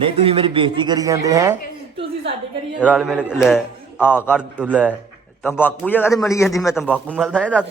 ਨਹੀਂ ਤੁਸੀਂ ਮੇਰੀ ਬੇਇੱਜ਼ਤੀ ਕਰੀ ਜਾਂਦੇ ਹੈ। ਤੁਸੀਂ ਸਾਡੇ ਕਰੀਏ ਰਲ ਮਿਲ ਕੇ ਲੈ ਆ ਕਰ ਲੈ। ਤੰਬਾਕੂ ਜਗ੍ਹਾ ਤੇ ਮਲੀ ਜਾਂਦੀ ਮੈਂ ਤੰਬਾਕੂ ਮਲਦਾ ਹੈ ਦੱਸ।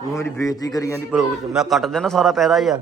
ਤੂੰ ਮੇਰੀ ਬੇਇੱਜ਼ਤੀ ਕਰੀ ਜਾਂਦੀ ਬਲੌਗ ਚ ਮੈਂ ਕੱਟ ਦੇਣਾ ਸਾਰਾ ਪੈਰਾ ਯਾਰ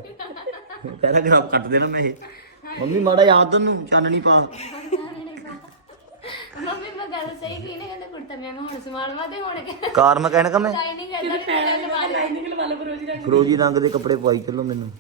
ਪੈਰਾਗ੍ਰਾਫ ਕੱਟ ਦੇਣਾ ਮੈਂ ਇਹ। ਮੰਮੀ ਮਾੜਾ ਯਾਦ ਤੈਨੂੰ ਚੰਨ ਨਹੀਂ ਪਾ। ਮੰਮੀ ਮੈਂ ਗੱਲ ਸਹੀ ਕੀ ਨੇ ਕਹਿੰਦੇ ਕੁੜਤਾ ਪਜਾਮਾ ਹੁਣ ਸਮਾਲਵਾ ਤੇ ਹੁਣ ਕਿ ਕਾਰ ਮਕੈਨਿਕ ਮੈਂ? ਲਾਈਨਿੰਗ ਲਵਾ ਲਓ ਰੋਜੀ ਰੰਗ ਫਰੋਜੀ ਰੰਗ ਦੇ ਕੱਪੜੇ ਪਵਾਈ ਚੱਲੋ ਮੈਨੂੰ।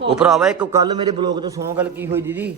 ਉਹ ਭਰਾਵਾ ਇੱਕ ਕੱਲ ਮੇਰੇ ਬਲੌਗ 'ਚ ਸੁਣੋ ਗੱਲ ਕੀ ਹੋਈ ਦੀਦੀ?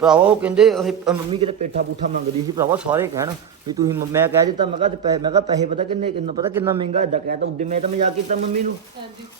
ਭਰਾਵਾ ਉਹ ਕਹਿੰਦੇ ਇਹ ਮੰਮੀ ਕਿਤੇ ਪੇਠਾ ਪੂਠਾ ਮੰਗਦੀ ਸੀ। ਭਰਾਵਾ ਸਾਰੇ ਕਹਿਣ ਵੀ ਤੁਸੀਂ ਮ- ਮੈਂ ਕਹਿ ਦਿੱਤਾ ਮੈਂ ਕਿਹਾ ਤੇ ਪੈਸੇ ਮੈਂ ਕਿਹਾ ਪੈਸੇ ਪਤਾ ਕਿੰਨੇ ਕਿੰਨਾ ਪਤਾ ਕਿੰਨਾ ਮਹਿੰਗਾ ਏਦਾਂ ਕਹਿਤਾ ਉਦੋਂ ਮੈਂ ਤਾਂ ਮਜ਼ਾਕ ਕੀਤਾ ਮੰਮੀ ਨੂੰ।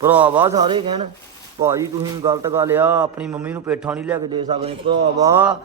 ਭਰਾਵਾ ਸਾਰੇ ਕਹਿਣ ਭਾਜੀ ਤੁਸੀਂ ਗਲਤ ਗੱਲ ਆ ਆਪਣੀ ਮੰਮੀ ਨੂੰ ਪੇਠਾ ਨਹੀਂ ਲਿਆ ਕੇ ਦੇ ਸਕਦੇ। ਭਰਾਵਾ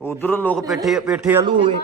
ਉਧਰ ਲੋਕ ਪੇਠੇ ਪੇਠੇ ਆਲੂ ਹੋ ਗਏ।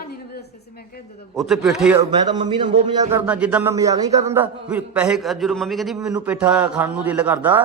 ਉੱਥੇ ਪੇਠੇ ਮੈਂ ਤਾਂ ਮੰਮੀ ਨਾਲ ਬਹੁਤ ਮਜ਼ਾਕ ਕਰਦਾ ਜਿੱਦਾਂ ਮੈਂ ਮਜ਼ਾਕ ਨਹੀਂ ਕਰਦਾ ਵੀ ਪੈਸੇ ਜਦੋਂ ਮੰਮੀ ਕਹਿੰਦੀ ਵੀ ਮੈਨੂੰ ਪੇਠਾ ਖਾਣ ਨੂੰ ਦਿਲ ਕਰਦਾ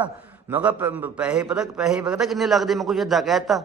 ਮੈਂ ਕਿਹਾ ਪ- ਪੈਸੇ ਪਤਾ ਪੈਸੇ ਪਤਾ ਕਿੰਨੇ ਲੱਗਦੇ? ਮੈਂ ਕੁਝ ਏਦਾਂ ਕਹਿਤਾ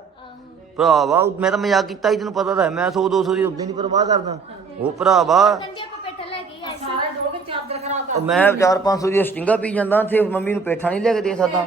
ਭਰਾਵਾ ਉਹ- ਮੈਂ ਤਾਂ ਮਜ਼ਾਕ ਕੀਤਾ ਹੀ ਤੈਨੂੰ ਪਤਾ ਤਾਂ ਹੈ ਮੈਂ 100 200 ਦੀ ਉਦੋਂ ਨਹੀਂ ਪਰਵਾਹ ਕਰਦਾ। ਉਹ ਭਰਾਵਾ ਕੰਜੇ ਆਪਾਂ ਪੇਠਾ ਲੈ ਕੇ ਆਏ ਸਾਰਾ ਜੋੜ ਕੇ ਚਾਦਰ ਖਰਾਬ ਉਹ ਮੈਂ 4-500 ਦੀ ਸਟਿੰਗਾ ਪੀ ਜਾਂਦਾ ਤੇ ਮੰਮੀ ਨੂੰ ਪੇਠਾ ਨਹੀਂ ਲਿਆ ਕੇ ਦੇ ਸਕਦਾ।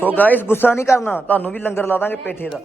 ਸੋ ਗਾਇਸ ਗੁੱਸਾ ਨਹੀਂ ਕਰਨਾ ਤੁਹਾਨੂੰ ਵੀ ਲੰਗਰ ਲਾ ਦਾਂਗੇ ਪੇਠੇ ਦਾ।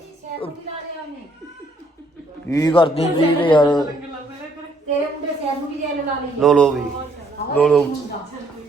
ਕੀ ਕਰਦੀ ਜੀ ਤੇ ਯਾਰ? ਤੇਰੇ ਮੁੰਡੇ ਸਿਰ ਨੂੰ ਵੀ ਜੇਲ ਲਾ ਲਈ। ਲੋ ਲੋ ਵੀ ਲੋ ਲੋ।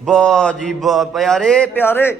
ਵਾਹ ਜੀ ਵਾਹ ਪਿਆਰੇ ਪਿਆਰੇ।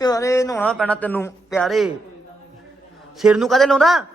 ਪਿਆਰੇ ਨਹਾਉਣਾ ਪੈਣਾ ਤੈਨੂੰ ਪਿਆਰੇ। ਸਿਰ ਨੂੰ ਕਦੇ ਲਾਉਂਦਾ?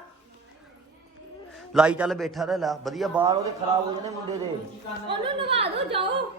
ਲਾਈ ਚੱਲ ਬੈਠਾ ਰਹਿ ਲਾ ਵਧੀਆ ਬਾਲ ਉਹਦੇ ਖਰਾਬ ਹੋ ਜਾਣੇ ਮੁੰਡੇ ਦੇ। ਉਹਨੂੰ ਨਵਾ ਦਿਓ ਜਾਓ।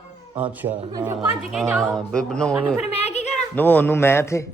ਅੱਛਾ ਜੋ ਭੱਜ ਕੇ ਜਾਓ। ਨਵਾਉਣ ਫਿਰ ਮੈਂ ਕੀ ਕਰਾਂ? ਨਵਾਉਣ ਨੂੰ ਮੈਂ ਇੱਥੇ।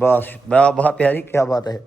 ਬਸ ਬਾ ਬਹੁਤ ਪਿਆਰੀ ਕੀ ਬਾਤ ਹੈ।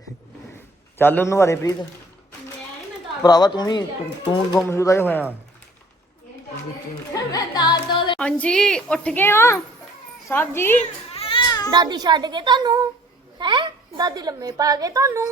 ਚੱਲ ਉਹਨੂੰ ਵਾਰੇ ਪ੍ਰੀਤ। ਮੈਂ ਨਹੀਂ ਮੈਂ ਤਾਂ ਭਰਾਵਾ ਤੂੰ ਵੀ ਤੂੰ- ਤੂੰ ਗੁੰਮਸ਼ੁਦਾ ਜਿਹਾ ਹੋਇਆ। ਮੈਂ ਦੋ ਹਾਂਜੀ ਉੱਠ ਗਏ ਹੋ। ਸਾਹਿਬ ਜੀ। ਦਾਦੀ ਛੱਡ ਗਏ ਤੁਹਾਨੂੰ ਹੈ? ਦਾਦੀ ਲੰਮੇ ਪਾ ਗਏ ਤੁਹਾਨੂੰ।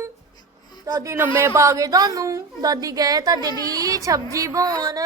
ਦਾਦੀ ਲੰਮੇ ਪਾ ਗਏ ਤੁਹਾਨੂੰ। ਦਾਦੀ ਗਏ ਤੁਹਾਡੇ ਲਈ ਸਬਜੀ ਬਣ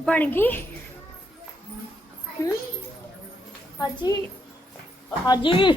ਬਣ ਗਈ? ਹਾਂਜੀ। ਹਾਂਜੀ।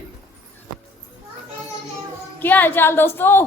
ਕੀ ਹਾਲ ਚਾਲ ਦੋਸਤੋ?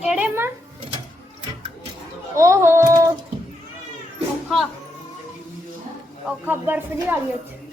ਕਿਹੜੇ ਮਾਂ? ਓਹੋ। ਔਖਾ। ਔਖਾ ਬਰਫ ਦੀ ਆ ਗਈ ਉੱਥੇ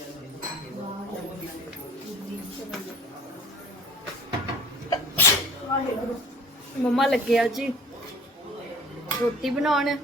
ਮੰਮਾ ਲੱਗਿਆ ਜੀ ਰੋਟੀ ਬਣਾਉਣ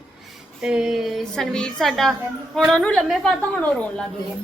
ਤੇ ਸਨਵੀਰ ਸਾਡਾ ਹੁਣ ਉਹਨੂੰ ਲੰਮੇ ਪਾਤਾ ਹੁਣ ਉਹ ਰੋਣ ਲੱਗ ਗਿਆ।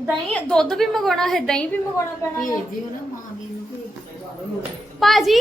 ਦਹੀਂ ਦੁੱਧ ਵੀ ਮੰਗਾਉਣਾ ਹੈ ਦਹੀਂ ਵੀ ਮੰਗਾਉਣਾ ਪੈਣਾ ਹੈ। ਭੇਜ ਦਿਓ ਨਾ ਮਾਂ ਦੀ ਨੂੰ ਭੇਜ ਭਾਜੀ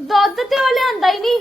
ਦੁੱਧ ਤੇ ਉਹ ਲਿਆਂਦਾ ਹੀ ਨਹੀਂ।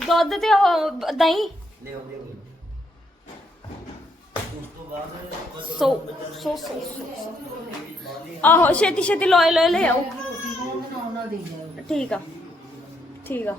ਦੁੱਧ ਤੇ ਉਹ ਦਹੀਂ। ਸੋ ਸੋ ਸੋ। ਆਹੋ ਛੇਤੀ ਛੇਤੀ ਲੋਏ ਲੋਏ ਲੈ ਆਓ। ਉਹਨਾਂ। ਜਾਓ ਠੀਕ ਆ ਠੀਕ ਆ।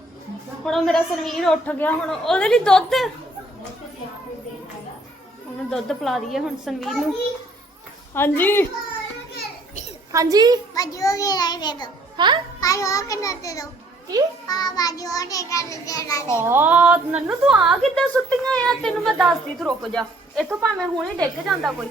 ਹੁਣ ਉਹ ਮੇਰਾ ਸਰਵੀਰ ਉੱਠ ਗਿਆ ਹੁਣ ਉਹਦੇ ਲਈ ਦੁੱਧ। ਹੁਣ ਦੁੱਧ ਪਿਲਾ ਦਈਏ ਹੁਣ ਸੰਵੀਰ ਨੂੰ। ਹਾਂਜੀ। ਹਾਂਜੀ। ਬਾਜੂ ਵੀ ਨਹੀਂ ਦੇ ਦੋ। ਹਾਂ? ਆਇਓ ਕਿ ਨਾ ਦੇ ਦੋ? ਕੀ? ਆ ਬਾਜੂ ਦੇ ਕਰ ਦੇ ਨਾ ਆ ਨੰਨੂ ਤੂੰ ਆ ਕਿੱਦਾਂ ਸੁੱਤੀਆਂ ਆ? ਤੈਨੂੰ ਮੈਂ ਦੱਸਦੀ ਤੂੰ ਰੁਕ ਜਾ। ਇੱਥੋਂ ਭਾਵੇਂ ਹੁਣੇ ਡਿੱਗ ਜਾਂਦਾ ਕੋਈ।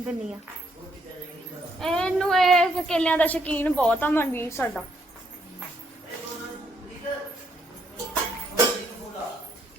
ਦਿੰਨੀ ਆ। ਇਹਨੂੰ ਇਹ ਕੇਲਿਆਂ ਦਾ ਸ਼ਕੀਨ ਬਹੁਤ ਆ ਮਨਵੀਰ ਸਾਡਾ।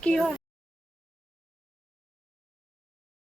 ਕੀ ਹੋਇਆ?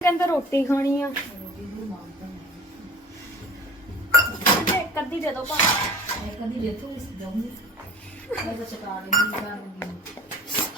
ਕਹਿੰਦਾ ਰੋਟੀ ਖਾਣੀ ਆ। ਅੱਧੀ ਦੇ ਦੋ ਮੈਂ ਕਦੀ ਦੇਖੋ ਇਸ ਦਮ ਮੈਂ ਤਾਂ ਚਕਾ ਲੈਂਦੀ ਕਰਾਂਗੀ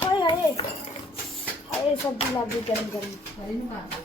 ਹਾਏ ਹਾਏ। ਹਾਏ ਸਬਜ਼ੀ ਲੱਗ ਗਰਮ ਗਰਮ ਹਰੀ ਨੂੰ ਕਰ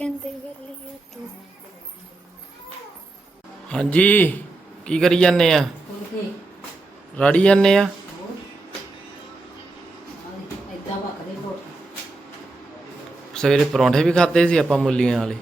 ਕਹਿੰਦੇ ਵੇਲੇ ਤੂੰ। ਹਾਂਜੀ ਕੀ ਕਰੀ ਜਾਂਦੇ ਆ? ਰਾੜੀ ਜਾਂਦੇ ਆ? ਵਕਦੇ ਸਵੇਰੇ ਪਰੌਂਠੇ ਵੀ ਖਾਦੇ ਸੀ ਆਪਾਂ ਮੁੱਲੀਆਂ ਵਾਲੇ।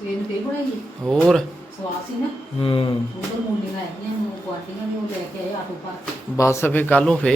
ਸਵੇਰ ਫੇਰ ਬਣਾਈਏ ਹੋਰ? ਸਵਾਦ ਸੀ ਨਾ ਹੂੰ ਉਧਰ ਮੂਲੀਆਂ ਆਈਆਂ ਨੂੰ ਕੁਆਟੀਆਂ ਨੇ ਉਹ ਲੈ ਕੇ ਆਏ ਆਟੋ ਕੇ। ਬਸ ਫੇ ਕੱਲ ਨੂੰ ਫੇ।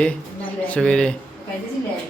ਸਵੇਰੇ ਉਹ ਕਹਿੰਦੇ ਸੀ ਲੈ ਆਈ।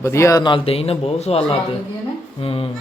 ਵਧੀਆ ਨਾਲ ਦਹੀਂ ਨਾ ਬਹੁਤ ਸਵਾਦ ਲੱਗਦੇ। ਆ ਨਾ। ਹੂੰ।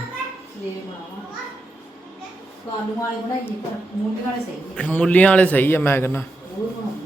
ਸਵੇਰੇ ਬਣਾਵਾਂ ਆਲੂ ਵਾਲੇ ਬਣਾਈਏ ਪਰ ਮੂਲੀਆਂ ਵਾਲੇ ਸਹੀ ਹੈ ਮੁੱਲੀਆਂ ਵਾਲੇ ਸਹੀ ਆ ਮੈਂ ਕਹਿੰਦਾ। ਉਹ ਬਣਾਉਂਦੇ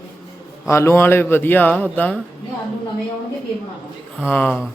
ਆਲੂਆਂ ਵਾਲੇ ਵਧੀਆ ਉਦਾਂ ਨੇ ਆਲੂ ਨਵੇਂ ਆਉਣਗੇ ਫੇਰ ਬਣਾਵਾਂਗੇ ਹਾਂ।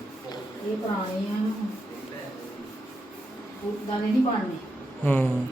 ਇਹ ਪੁਰਾਣੇ ਆ। ਉਹ ਦਾਣੇ ਨਹੀਂ ਬਣਨੇ। ਹੂੰ।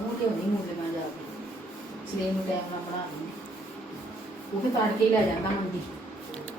ਉਹ ਲਿਆਉਣੀ ਮੁੰਡੇ ਨਾਲ ਜਾ ਕੇ। ਸਵੇਰ ਨੂੰ ਟਾਈਮ ਨਾਲ ਬਣਾ ਦਿੰਦੇ ਉਹ ਵੀ ਤੜਕੇ ਹੀ ਲੈ ਜਾਂਦਾ ਮੰਡੀ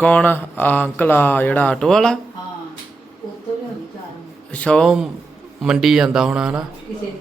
ਕੌਣ ਆ? ਅੰਕਲ ਆ ਜਿਹੜਾ ਆਟੋ ਵਾਲਾ? ਹਾਂ ਚਾਰ ਨੂੰ। ਸ਼ੋ ਮੰਡੀ ਜਾਂਦਾ ਹੋਣਾ ਹਨਾ? ਕਿਸੇ ਦੀ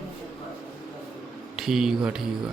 ਠੀਕ ਆ ਠੀਕ ਆ।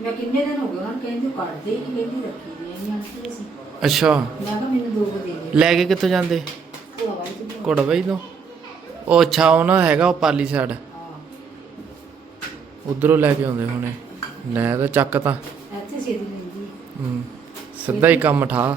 ਮੈਂ ਕਿੰਨੇ ਦਿਨ ਹੋ ਗਏ ਉਹਨਾਂ ਨੂੰ ਕਹਿੰਦੇ ਕੱਢਦੇ ਹੀ ਨਹੀਂ ਕਹਿੰਦੀ ਰੱਖੀ ਦੀ ਨਹੀਂ ਆਂਟੀ ਅਸੀਂ। ਅੱਛਾ। ਮੈਂ ਕਿਹਾ ਮੈਨੂੰ ਦੋ ਕੁ ਦੇ ਦੇ। ਲੈ ਕੇ ਕਿੱਥੋਂ ਜਾਂਦੇ? ਭੂਆ ਵਾਲੀ ਤੋਂ ਲਿਆਉਣੀ। ਕੋੜਵਈ ਤੋਂ? ਉਹ ਅੱਛਾ ਉਹ ਨਾ ਹੈਗਾ ਉਹ ਪਾਲੀ ਸਾਈਡ ਹਾਂ। ਉਧਰੋਂ ਲੈ ਕੇ ਆਉਂਦੇ ਹੋਣੇ। ਲੈ ਤਾਂ ਚੱਕ ਤਾਂ। ਇੱਥੇ ਛੇਤੀ ਲੈਂਦੀ ਹੈ। ਹੂੰ ਸਿੱਧਾ ਹੀ ਕੰਮ ਠਾ।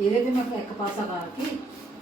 ਇਹਦੇ ਤੇ ਮੈਂ ਇੱਕ ਪਾਸਾ ਕਰਕੇ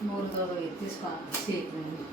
ਮੋਰ ਦਾ ਉਹ ਇੱਥੇ ਸਕਾ ਸੇਕ ਲੈਂਦੀ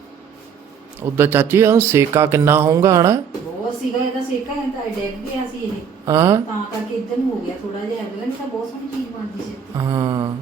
ਉਦਾਂ ਚਾਚੀ ਉਹ ਸੇਕਾ ਕਿੰਨਾ ਹੋਊਗਾ ਹਨਾ? ਬਹੁਤ ਸੀਗਾ ਇਹਦਾ ਸੇਕਾ ਇਹ ਤਾਂ ਡੈਗ ਗਿਆ ਸੀ ਇਹ। ਹਾਂ। ਤਾਂ ਕਰਕੇ ਇੱਧਰ ਨੂੰ ਹੋ ਗਿਆ ਥੋੜਾ ਜਿਹਾ ਅਗਲਾ ਨਹੀਂ ਤਾਂ ਬਹੁਤ ਸੋਹਣੀ ਚੀਜ਼ ਬਣਦੀ ਸੀ ਇੱਥੇ। ਹਾਂ।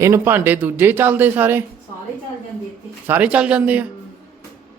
ਇਹਨੂੰ ਭਾਂਡੇ ਦੂਜੇ ਹੀ ਚੱਲਦੇ ਸਾਰੇ? ਸਾਰੇ ਚੱਲ ਜਾਂਦੇ ਇੱਥੇ। ਸਾਰੇ ਚੱਲ ਜਾਂਦੇ ਆ?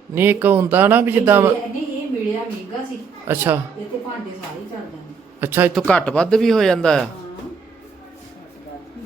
ਨਹੀਂ ਇੱਕ ਹੁੰਦਾ ਨਾ ਵੀ ਜਿੱਦਾਂ ਇਹ ਨਹੀਂ ਇਹ ਮਿਲਿਆ ਮਹਿੰਗਾ ਸੀ। ਅੱਛਾ। ਇੱਥੇ ਭਾਂਡੇ ਸਾਰੇ ਚੱਲ ਜਾਂਦੇ। ਅੱਛਾ ਇਤੋਂ ਘੱਟ ਵੱਧ ਵੀ ਹੋ ਜਾਂਦਾ ਆ?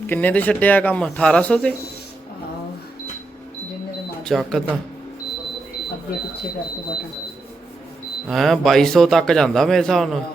ਕਿੰਨੇ ਦੇ ਛੱਡਿਆ ਕੰਮ? 1800 ਤੇ? ਆਹ, ਜਿੰਨੇ ਦੇ ਮਾਰ ਚੱਕ ਤਾਂ। ਅੱਗੇ ਪਿੱਛੇ ਕਰਕੇ ਬਟਨ। ਹਾਂ 2200 ਤੱਕ ਜਾਂਦਾ ਮੇਰੇ ਹਿਸਾਬ ਨਾਲ।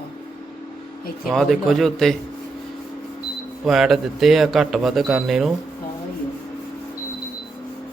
ਇੱਥੇ ਆਹ ਦੇਖੋ ਜੀ ਉੱਤੇ। ਪੁਆਇੰਟ ਦਿੱਤੇ ਆ ਘੱਟ ਵੱਧ ਕਰਨੇ ਨੂੰ। ਹਾਂ ਹੀ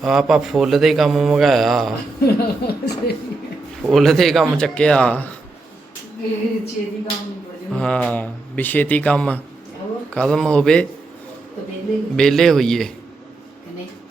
ਆ। ਆਹ ਆਪਾਂ ਫੁੱਲ ਦੇ ਕੰਮ ਮੰਗਾਇਆ। ਫੁੱਲ ਦੇ ਕੰਮ ਚੱਕਿਆ। ਇਹ ਛੇਤੀ ਕੰਮ ਨਹੀਂ ਬੜਦੇ ਹਾਂ ਵੀ ਛੇਤੀ ਕੰਮ ਖਤਮ ਹੋਵੇ। ਵਿਹਲੇ ਵਿਹਲੇ ਹੋਈਏ।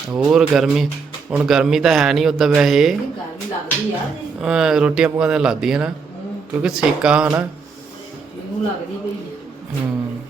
ਹੋਰ ਗਰਮੀ ਹੁਣ ਗਰਮੀ ਤਾਂ ਹੈ ਨਹੀਂ ਉਦਾਂ ਵੈਸੇ। ਗਰਮੀ ਲੱਗਦੀ ਆ ਜੇ ਅਹ ਰੋਟੀਆਂ ਪਕਾਉਂਦੇ ਲੱਗਦੀ ਹੈ ਨਾ ਕਿਉਂਕਿ ਸੇਕਾ ਹੈ ਨਾ। ਇਹਨੂੰ ਲੱਗਦੀ ਪਈ ਆ। ਹੂੰ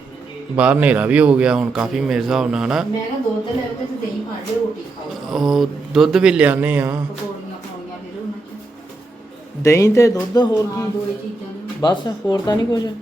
ਬਾਹਰ ਹਨੇਰਾ ਵੀ ਹੋ ਗਿਆ ਹੁਣ ਕਾਫੀ ਮੇਰੇ ਹਿਸਾਬ ਨਾਲ ਹਨਾ। ਮੈਂ ਕਿਹਾ ਦੁੱਧ ਲੈ ਤੇ ਦਹੀਂ ਪਾ ਦੇ ਰੋਟੀ ਖਾਓ। ਉਹ ਦੁੱਧ ਵੀ ਲਿਆਨੇ ਆ ਪਕੌੜੀਆਂ ਪਾਉਣੀਆਂ ਫਿਰ ਉਹਨਾਂ ਚ। ਦਹੀਂ ਤੇ ਦੁੱਧ ਹੋਰ ਹਾਂ ਕੀ ਦੋ ਹੀ ਚੀਜ਼ਾਂ ਨੇ। ਬਸ ਹੋਰ ਤਾਂ ਨਹੀਂ ਕੁਝ ਨਹੀਂ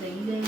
ਦਹੀਂ ਲੈ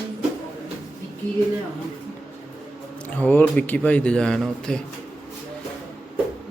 ਵਿੱਕੀ ਦੇ ਲੈ ਆਉਣਾ ਹੋਰ ਵਿੱਕੀ ਭਾਈ ਦੇ ਨਾ ਉੱਥੇ।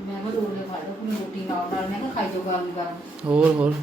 ਮੈਂ ਕਿਹਾ ਰੋਲੇ ਫੜ ਲਓ ਆਪਣੀ ਰੋਟੀ ਨਾਲ ਨਾਲ ਮੈਂ ਕਿਹਾ ਖਾਈ ਜਾਓ ਗਰਮ ਗਰਮ। ਹੋਰ ਹੋਰ।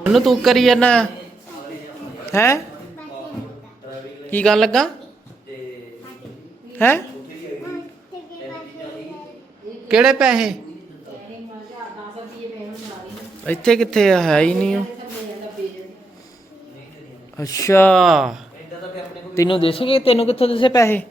ਉਹਨੂੰ ਤੂੰ ਕਰੀ ਜਾਣਾ ਹੈ? ਕੀ ਗੱਲ ਲੱਗਾ? ਹੈ? ਕਿਹੜੇ ਪੈਸੇ? ਇੱਥੇ ਕਿੱਥੇ ਆ? ਹੈ ਹੀ ਨਹੀਂ ਉਹ। ਅੱਛਾ। ਤੈਨੂੰ ਦੇਸਗੇ? ਤੈਨੂੰ ਕਿੱਥੋਂ ਦੇਸੇ ਪੈਸੇ?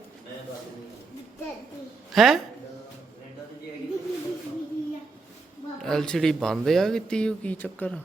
ਹੈ? ਐਲਸੀਡੀ ਬੰਦ ਆ ਕੀਤੀ ਉਹ ਕੀ ਚੱਕਰ ਆ?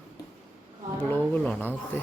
ਬਲੌਗ ਲਾਉਣਾ ਉੱਤੇ।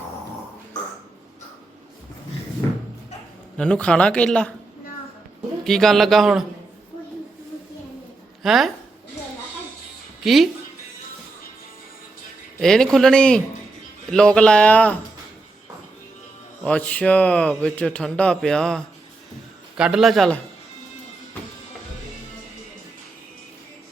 ਨਨੂ, ਖਾਣਾ ਕੇਲਾ? ਕੀ ਕਰਨ ਲੱਗਾ ਹੁਣ? ਹੈ? ਕੀ? ਇਹ ਨਹੀਂ ਖੁੱਲਣੀ। ਲੋਕ ਲਾਇਆ। ਅੱਛਾ, ਵਿੱਚ ਠੰਡਾ ਪਿਆ। ਕੱਢ ਲੈ ਚੱਲ।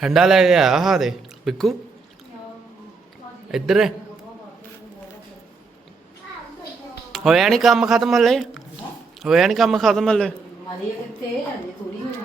ਠੰਡਾ ਲੈ ਕੇ ਆ ਹਾਂ ਦੇ, ਬਿੱਕੂ। ਇੱਧਰ। ਹੋਇਆ ਨਹੀਂ ਕੰਮ ਖਤਮ ਹਲੇ? ਹੋਇਆ ਨਹੀਂ ਕੰਮ ਖਤਮ ਹਲੇ? ਮਾਰੀ ਕਿੱਥੇ? ਅਜੇ ਥੋੜੀ ਹੋਣਾ।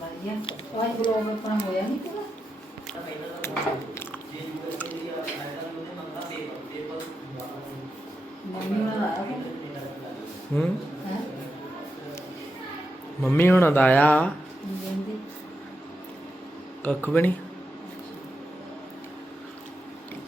ਵਧੀਆ ਉਹ ਅੱਜ ਬਲੌਗ ਆਪਣਾ ਹੋਇਆ ਨਹੀਂ ਪੂਰਾ? ਮੰਮੀ ਨਾਲ ਆਇਆ ਹੂੰ? ਹੈ? ਮੰਮੀ ਹੁਣ ਦਾ ਆਇਆ। ਕੱਖ ਵੀ ਨਹੀਂ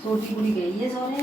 ਛੋਟੀ ਕੁੜੀ ਗਈ ਹੈ ਸਹੁਰੇ?